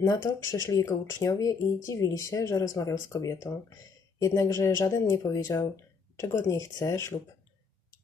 Na to przyszli jego uczniowie i dziwili się, że rozmawiał z kobietą. Jednakże żaden nie powiedział, czego od niej chcesz lub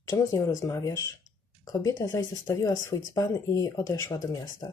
czemu z nią rozmawiasz. Kobieta zaś zostawiła swój dzban i odeszła do miasta.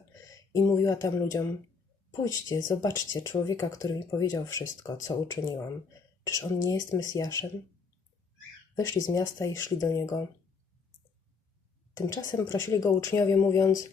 I mówiła tam ludziom: Pójdźcie, zobaczcie człowieka, który mi powiedział wszystko, co uczyniłam. Czyż on nie jest Mesjaszem? Wyszli z miasta i szli do niego. Tymczasem prosili go uczniowie, mówiąc: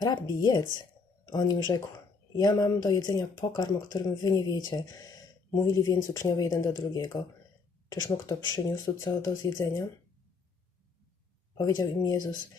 Rabbi, jedz. On im rzekł: Ja mam do jedzenia pokarm, o którym wy nie wiecie. Mówili więc uczniowie jeden do drugiego: Czyż mu kto przyniósł co do zjedzenia? Powiedział im Jezus: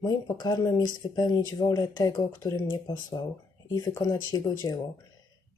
Moim pokarmem jest wypełnić wolę tego, który mnie posłał i wykonać jego dzieło.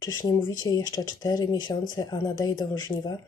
Czyż nie mówicie jeszcze cztery miesiące, a nadejdą żniwa?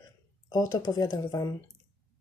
Oto powiadam wam: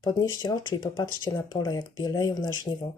Podnieście oczy i popatrzcie na pola, jak bieleją na żniwo.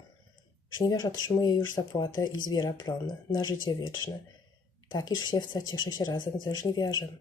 Żniwiarz otrzymuje już zapłatę i zbiera plon na życie wieczne. Takiż siewca cieszy się razem ze żniwiarzem.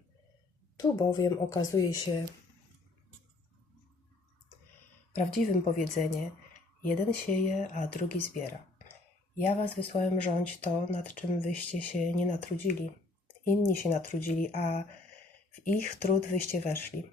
Tu bowiem okazuje się prawdziwym powiedzenie: jeden sieje, a drugi zbiera. Ja was wysłałem rządź to, nad czym wyście się nie natrudzili. Inni się natrudzili, a w ich trud wyście weszli.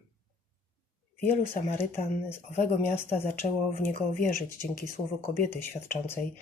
Wielu Samarytan z owego miasta zaczęło w niego wierzyć dzięki słowu kobiety świadczącej: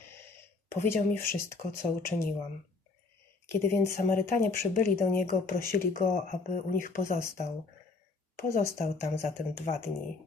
Powiedział mi wszystko, co uczyniłam. Kiedy więc Samarytanie przybyli do niego, prosili go, aby u nich pozostał. Pozostał tam zatem dwa dni.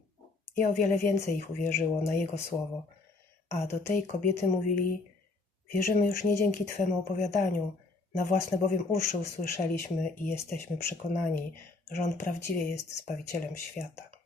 I o wiele więcej ich uwierzyło na jego słowo. A do tej kobiety mówili: Wierzymy już nie dzięki Twemu opowiadaniu, na własne bowiem uszy usłyszeliśmy i jesteśmy przekonani, że On prawdziwie jest Zbawicielem świata.